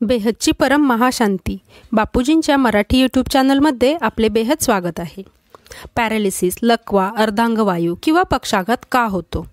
बेहदची परम महाशांती. बापूजींच्या मराठी यूट्यूब चॅनलमध्ये आपले बेहद स्वागत आहे. पॅरालिसिस लकवा अर्धांगवायू किंवा पक्षाघात का होतो?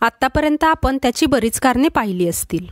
आत्तापर्यंत आपण त्याची बरीच कारणे पाहिली असतील.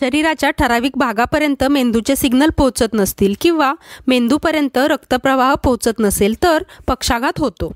शरीराच्या ठराविक भागापर्यंत मेंदूचे सिग्नल पोहोचत नसतील किंवा मेंदूपर्यंत रक्तप्रवाह पोहोचत नसेल तर पक्षाघात होतो.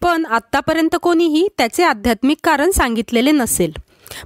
पण आत्तापर्यंत कोणीही त्याचे आध्यात्मिक कारण सांगितलेले नसेल.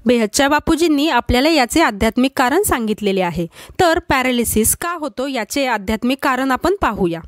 बेहदच्या बापूजींनी आपल्याला याचे आध्यात्मिक कारण सांगितलेले आहे. तर पॅरालिसिस का होतो याचे आध्यात्मिक कारण आपण पाहूया.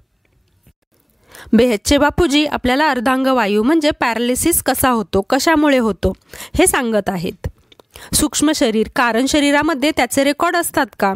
बेहच्चे बापूजी आपल्याला अर्धांगवायू म्हणजे पॅरालिसिस कसा होतो कशामुळे होतो हे सांगत आहेत. सूक्ष्म शरीर कारण शरीरामध्ये त्याचे रेकॉर्ड असतात का?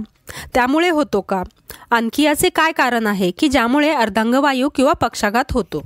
त्यामुळे होतो का? आणखी याचे काय कारण आहे की ज्यामुळे अर्धांगवायू किंवा पक्षाघात होतो?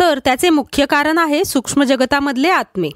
तर त्याचे मुख्य कारण आहे सूक्ष्म जगतामधले आत्मे.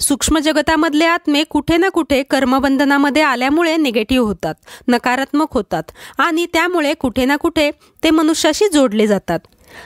सूक्ष्म जगतामधले आत्मे कुठे ना कुठे कर्मबंधनामध्ये आल्यामुळे निगेटिव्ह होतात नकारात्मक होतात आणि त्यामुळे कुठे ना कुठे ते मनुष्याशी जोडले जातात.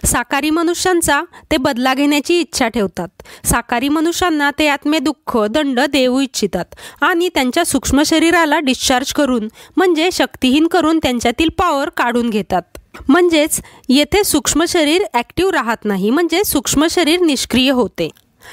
साकारी मनुष्यांचा ते बदला घेण्याची इच्छा ठेवतात. साकारी मनुष्यांना ते आत्मे दुःख दंड देऊ इच्छितात आणि त्यांच्या सूक्ष्म शरीराला डिस्चार्ज करून म्हणजे शक्तिहीन करून त्यांच्यातील पॉवर काढून घेतात. म्हणजेच येथे सूक्ष्म शरीर ॲक्टिव्ह राहत नाही म्हणजे सूक्ष्म शरीर निष्क्रिय होते.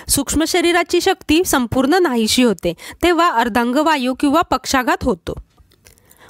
सूक्ष्म शरीराची शक्ती संपूर्ण नाहीशी होते तेव्हा अर्धांगवायू किंवा पक्षाघात होतो.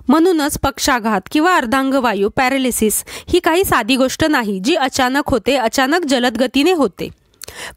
म्हणूनच पक्षाघात किंवा अर्धांगवायू पॅरालिसिस ही काही साधी गोष्ट नाही जी अचानक होते अचानक जलद गतीने होते.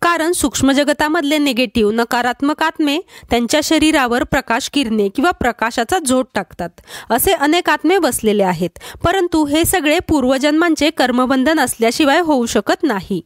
कारण सूक्ष्म जगतामधले निगेटिव्ह नकारात्मक आत्मे त्यांच्या शरीरावर प्रकाश किरणे किंवा प्रकाशाचा झोट टाकतात असे अनेक आत्मे बसलेले आहेत परंतु हे सगळे पूर्वजन्मांचे कर्मबंधन असल्याशिवाय होऊ शकत नाही.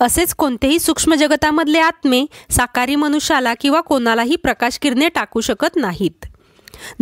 असेच कोणतेही सूक्ष्म जगतामधले आत्मे साकारी मनुष्याला किंवा कोणालाही प्रकाश किरणे टाकू शकत नाहीत.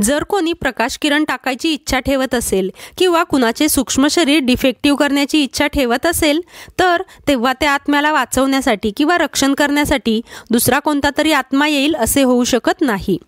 जर कोणी प्रकाश किरण टाकायची इच्छा ठेवत असेल किंवा कुणाचे सूक्ष्म शरीर डिफेक्टिव्ह करण्याची इच्छा ठेवत असेल तर तेव्हा त्या आत्म्याला वाचवण्यासाठी किंवा रक्षण करण्यासाठी दुसरा कोणता तरी आत्मा येईल असे होऊ शकत नाही.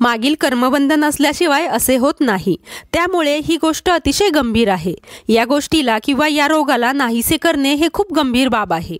मागील कर्मबंधन असल्याशिवाय असे होत नाही. त्यामुळे ही गोष्ट अतिशय गंभीर आहे. या गोष्टीला किंवा या रोगाला नाहीसे करणे हे खूप गंभीर बाब आहे.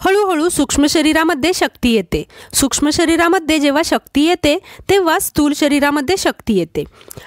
हळूहळू सूक्ष्म शरीरामध्ये शक्ती येते. सूक्ष्म शरीरामध्ये जेव्हा शक्ती येते तेव्हा स्थूल शरीरामध्ये शक्ती येते.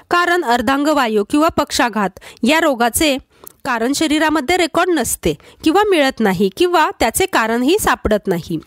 कारण अर्धांगवायू किंवा पक्षाघात या रोगाचे कारण शरीरामध्ये रेकॉर्ड नसते किंवा मिळत नाही किंवा त्याचे कारणही सापडत नाही.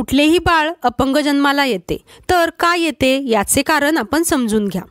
कुठलेही बाळ अपंग जन्माला येते तर का येते याचे कारण आपण समजून घ्या.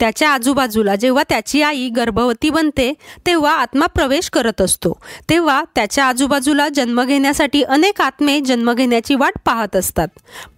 त्याच्या आजूबाजूला जेव्हा त्याची आई गर्भवती बनते तेव्हा आत्मा प्रवेश करत असतो. तेव्हा त्याच्या आजूबाजूला जन्म घेण्यासाठी अनेक आत्मे जन्म घेण्याची वाट पाहत असतात.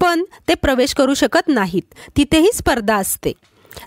पण ते प्रवेश करू शकत नाहीत. तिथेही स्पर्धा असते.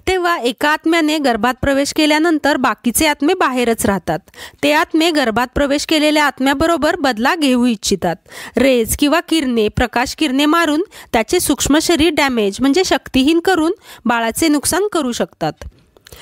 तेव्हा एका आत्म्याने गर्भात प्रवेश केल्यानंतर बाकीचे आत्मे बाहेरच राहतात. ते आत्मे गर्भात प्रवेश केलेल्या आत्म्याबरोबर बदला घेऊ इच्छितात. रेज किंवा किरणे प्रकाश किरणे मारून त्याचे सूक्ष्म शरीर डॅमेज म्हणजे शक्तिहीन करून बाळाचे नुकसान करू शकतात.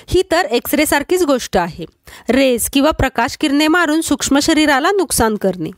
ही तर एक्सरेसारखीच गोष्ट आहे. रेज किंवा प्रकाश किरणे मारून सूक्ष्म शरीराला नुकसान करणे.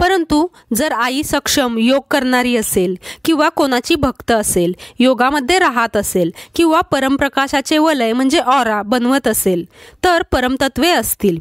परंतु जर आई सक्षम योग करणारी असेल किंवा कोणाची भक्त असेल योगामध्ये राहत असेल किंवा परमप्रकाशाचे वलय म्हणजे ऑरा बनवत असेल तर परमतत्वे असतील.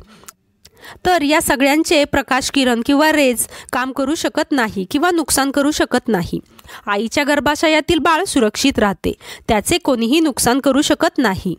तर या सगळ्यांचे प्रकाश किरण किंवा रेज काम करू शकत नाही किंवा नुकसान करू शकत नाही. आईच्या गर्भाशयातील बाळ सुरक्षित राहते. त्याचे कोणीही नुकसान करू शकत नाही.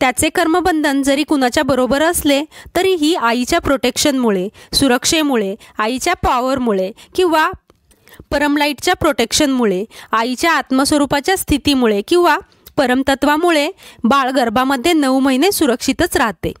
त्याचे कर्मबंधन जरी कुणाच्या बरोबर असले तरीही आईच्या प्रोटेक्शनमुळे सुरक्षेमुळे आईच्या पॉवरमुळे किंवा परमलाईटच्या प्रोटेक्शनमुळे आईच्या आत्मस्वरूपाच्या स्थितीमुळे किंवा परमतत्वामुळे बाळ गर्भामध्ये नऊ महिने सुरक्षितच राहते.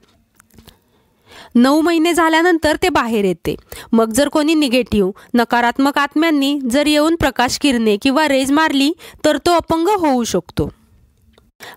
नऊ महिने झाल्यानंतर ते बाहेर येते. मग जर कोणी निगेटिव्ह नकारात्मक आत्म्यांनी जर येऊन प्रकाश किरणे किंवा रेज मारली तर तो अपंग होऊ शकतो.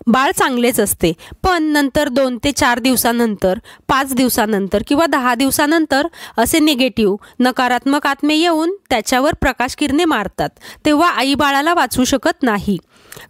बाळ चांगलेच असते. पण नंतर दोन ते चार दिवसानंतर पाच दिवसानंतर किंवा दहा दिवसानंतर असे निगेटिव्ह नकारात्मक आत्मे येऊन त्याच्यावर प्रकाश किरणे मारतात. तेव्हा आई बाळाला वाचवू शकत नाही.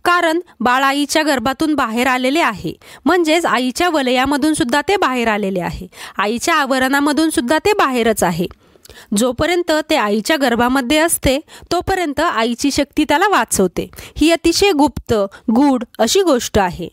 कारण बाळ आईच्या गर्भातून बाहेर आलेले आहे. म्हणजेच आईच्या वलयामधून सुद्धा ते बाहेर आलेले आहे. आईच्या आवरणामधून सुद्धा ते बाहेरच आहे. जोपर्यंत ते आईच्या गर्भामध्ये असते तोपर्यंत आईची शक्ती त्याला वाचवते. ही अतिशय गुप्त गूढ अशी गोष्ट आहे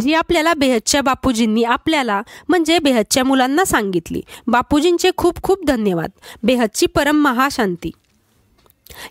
जी आपल्याला बेहदच्या बापूजींनी आपल्याला म्हणजे बेहदच्या मुलांना सांगितली. बापूजींचे खूप खूप धन्यवाद. बेहदची परम महाशांती.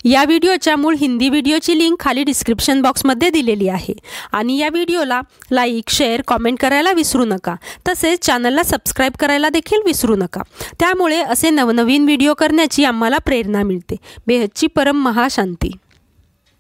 या व्हिडिओच्या मूळ हिंदी व्हिडिओची लिंक खाली डिस्क्रिप्शन बॉक्समध्ये दिलेली आहे. आणि या व्हिडिओला लाईक शेअर कॉमेंट करायला विसरू नका. तसेच चॅनलला सबस्क्राईब करायला देखील विसरू नका. त्यामुळे असे नवनवीन व्हिडिओ करण्याची आम्हाला प्रेरणा मिळते. बेहदची परम महाशांती.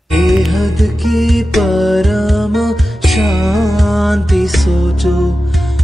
बेहद की परम शांति सोचो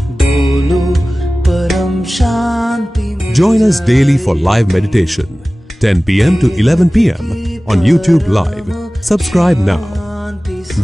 बोलो परम शांति Join us daily for live meditation, 10 p.m. to 11 p.m. on YouTube Live. Subscribe now.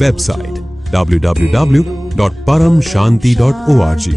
Website www.paramshanti.org.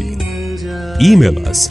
Email us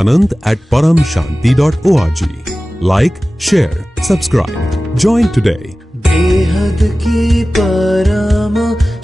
anant at paramshanti.org. Like, share, subscribe. Join today. बेहद की परम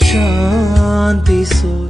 शांति सोचो